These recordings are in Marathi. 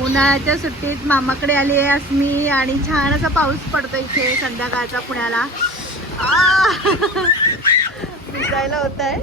उन्हाळ्याच्या सुट्टीत मामाकडे आली आहे अस्मी आणि छान असा पाऊस पडतो इथे संध्याकाळचा पुण्याला. भिजायला होत आहे.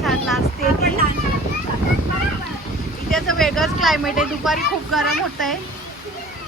छान नाचते इथे असं वेगळंच क्लायमेट आहे. दुपारी खूप गरम होत आहे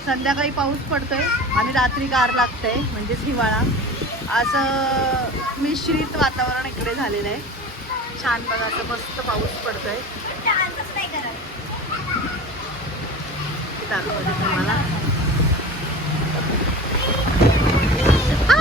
संध्याकाळी पाऊस पडतोय आणि रात्री गार लागतंय म्हणजेच हिवाळा. असं मिश्रित वातावरण इकडे झालेलं आहे. छान बघा असं मस्त पाऊस पडतोय. दाखवते तुम्हाला आ!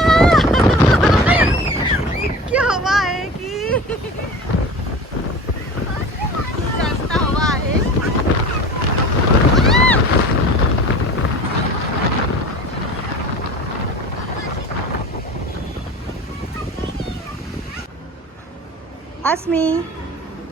इतकी हवा आहे की जास्त हवा आहे अस्मी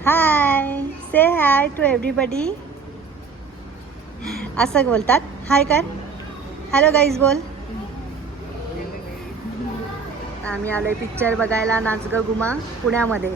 हाय से हाय टू everybody. असं बोलतात. हाय कर. हॅलो गाईज बोल. आम्ही आलो आहे पिक्चर बघायला नाच ग गुमा पुण्यामध्ये.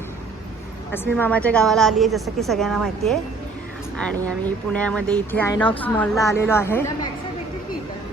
अस्मी मामाच्या गावाला आली आहे जसं की सगळ्यांना माहिती आहे. आणि आम्ही पुण्यामध्ये इथे आयनॉक्स मॉलला आलेलो आहे.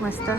मस्त.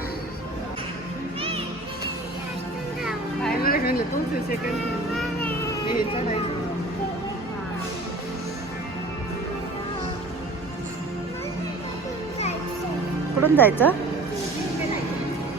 कुठून जायचं?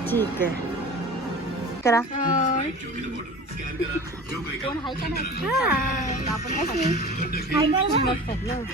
ठीक आहे. करा.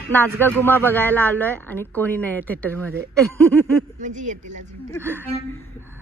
नाचगा गुमा बघायला आलोय आणि कोणी नाही थिएटरमध्ये. म्हणजे येतील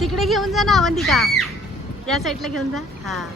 तिकडे घेऊन जा ना अवंतिका. या साईडला घेऊन जा. हा.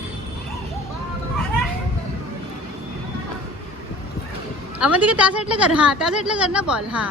अवंतिका त्या साईडला कर. हा त्या साईडला कर ना बॉल हा.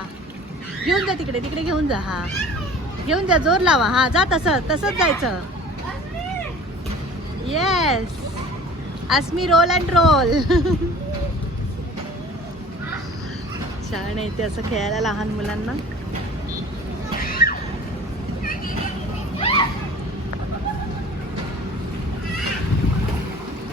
घेऊन जा तिकडे. तिकडे घेऊन जा. हा. घेऊन जा. जोर लावा. हा जा तसं. तसंच जायचं. येस अस्मी रोल अँड रोल छान आहे ते असं खेळायला लहान मुलांना.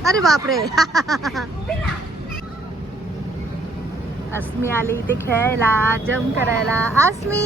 अरे बापरे. अस्मी आली इथे खेळायला जम करायला. अस्मी!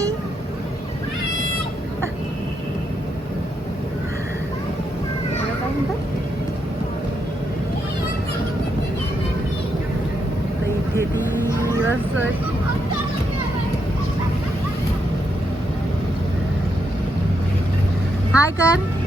काय म्हणतात? इथे ती हाय कर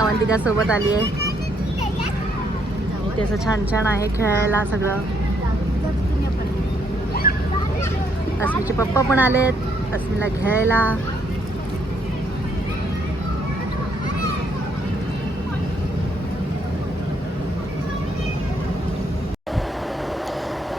अवंतिका सोबत आली आहे इथे असं छान छान आहे खेळायला सगळं. अस्मीचे पप्पा पण आलेत अस्मीला घ्यायला.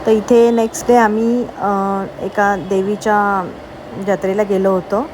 तर इथे नेक्स्ट डे आम्ही एका देवीच्या जत्रेला गेलो होतो.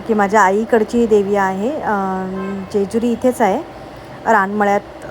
की माझ्या आईकडची देवी आहे जेजुरी इथेच आहे रानमळ्यात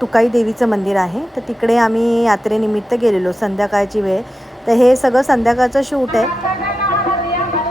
तुकाई देवीचं मंदिर आहे. तर तिकडे आम्ही यात्रेनिमित्त गेलेलो संध्याकाळची वेळ. तर हे सगळं संध्याकाळचं शूट आहे.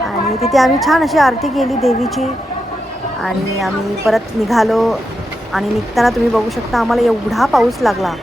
आणि तिथे आम्ही छान अशी आरती केली देवीची. आणि आम्ही परत निघालो आणि निघताना तुम्ही बघू शकता आम्हाला एवढा पाऊस लागला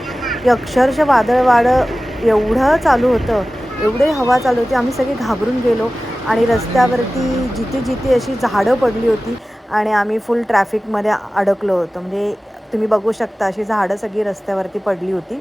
की अक्षरशः वादळवाड एवढं चालू होतं एवढे हवा चालू होती आम्ही सगळे घाबरून गेलो. आणि रस्त्यावरती जिथे जिथे अशी झाडं पडली होती आणि आम्ही फुल ट्रॅफिकमध्ये अडकलो होतो. म्हणजे तुम्ही बघू शकता अशी झाडं सगळी रस्त्यावरती पडली होती.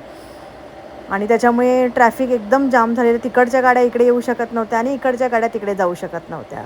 आणि त्याच्यामुळे ट्रॅफिक एकदम जाम झालेलं. तिकडच्या गाड्या इकडे येऊ शकत नव्हत्या आणि इकडच्या गाड्या तिकडे जाऊ शकत नव्हत्या.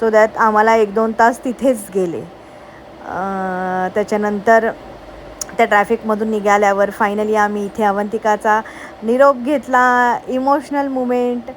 सो दॅट आम्हाला एक दोन तास तिथेच गेले. त्याच्यानंतर त्या ट्रॅफिकमधून निघाल्यावर फायनली आम्ही इथे अवंतिकाचा निरोप घेतला. इमोशनल मुमेंट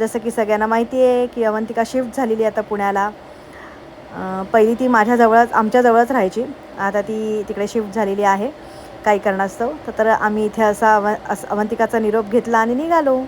जसं की सगळ्यांना माहिती आहे की अवंतिका शिफ्ट झालेली आता पुण्याला. पहिली ती माझ्याजवळच आमच्याजवळच राहायची. आता ती तिकडे शिफ्ट झालेली आहे काही कारणास्तव. तर तर आम्ही इथे असा अव अस अवंतिकाचा निरोप घेतला आणि निघालो.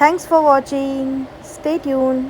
Thanks for watching stay tune